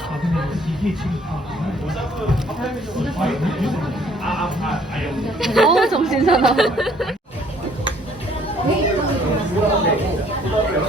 아 근데 이게 지금 다 어 정신 사나.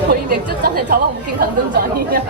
거의 맥주 잔에 잡아먹힌 강금주 아니냐.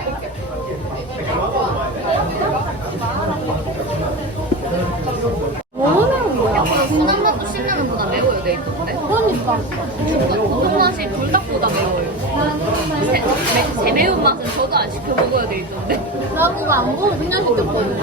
매워요. 새, 매, 새 매운 맛은 저도 안 시켜 먹어야 돼 있던데. 나 그거 안 보면 그냥 시켰거든.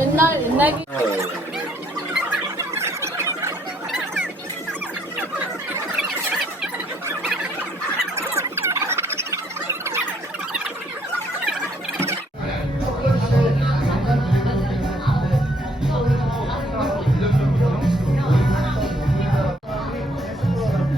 옛날 옛날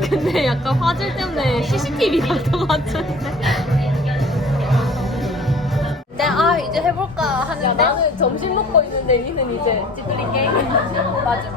근데 약간 화질 때문에 CCTV 같은 것 같은데. 네, 아 이제 해볼까 야, 하는데. 나는 점심 먹고 있는데 니는 이제 찌들린 게임. 맞아.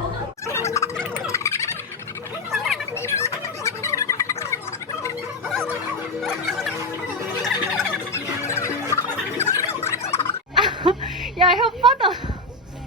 야 혓바닥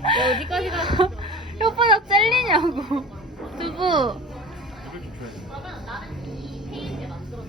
야 어디까지 가? 혓바닥 잘리냐고 두부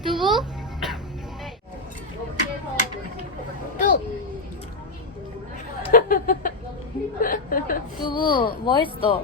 두부 뚝 두부 뭐 했어?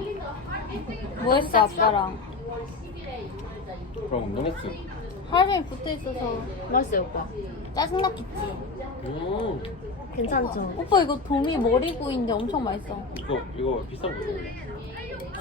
뭐 했어 아빠랑 그럼 운동했지. 하루 종일 붙어 있어서 맛있어요 오빠. 짜증났겠지 음, 괜찮죠? 오빠 이거 도미 머리구이인데 엄청 맛있어 이거 이거 비싼 거.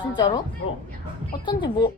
진짜로? 어. 어쩐지 뭐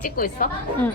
찍고 있어? 응.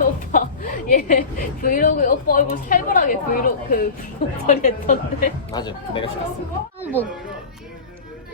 오빠 얘 브이로그에 오빠 얼굴 살벌하게 브이로그 그 목소리 했던데. 맞아. 내가 시켰어. 항복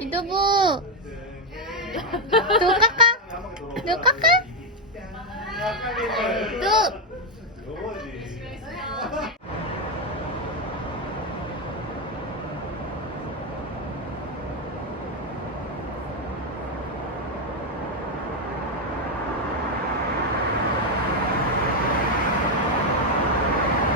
이두부 누 까까 누 까까 누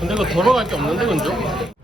근데 이거 돌아갈 게 없는데 근죠?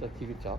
자, 디귿자.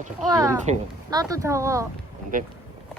뭐야, 저 우와. 귀염탱은. 나도 저거. 안 돼.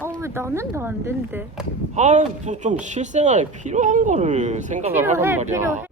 어, 왜 나는 더안 된대? 아, 뭐 좀 실생활에 필요한 거를 생각을 필요해, 하란 말이야. 필요해.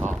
아.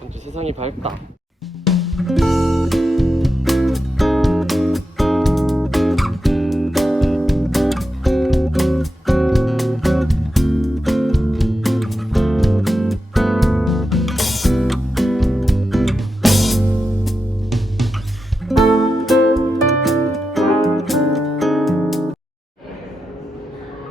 진짜 세상이 밝다.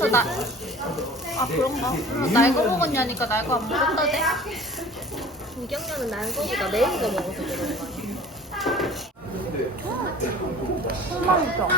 그래서 나, 아, 그런가? 날거 먹었냐니까 날거 안 먹었다대? 김경련은 난 거보다 매운 거 먹어서 그런 거 아니야? 술맛이죠?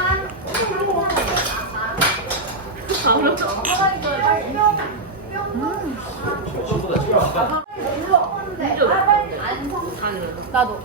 나도.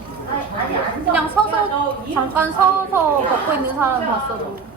그냥 서서, 잠깐 서서 먹고 있는 사람 봤어도.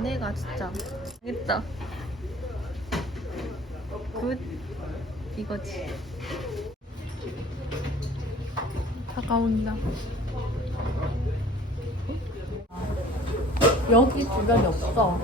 안에가 진짜 있다. 굿 이거지. 다가온다. 여기 주변이 없어.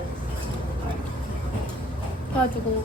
그래가지고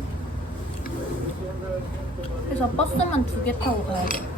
그래서 버스만 두 개 타고 가야 돼.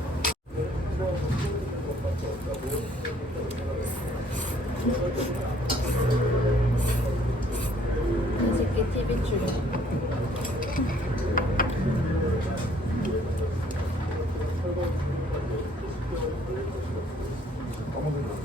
출연.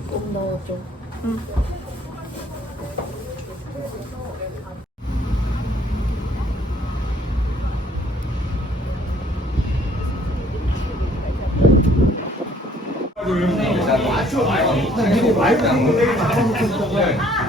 좀 넣어줘 응. 감사합니다.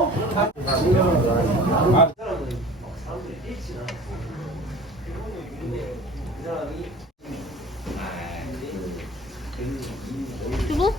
두부?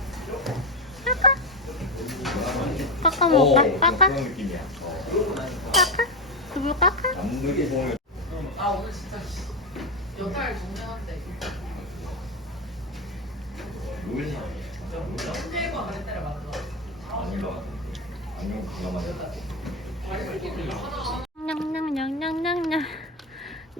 까까? 까까 먹을까? 까까? 까까? 두부 까까? 냥냥냥냥냥냥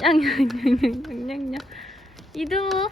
냥냥냥냥냥냥. 이두부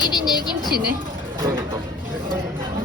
1인 1김치네. 그러니까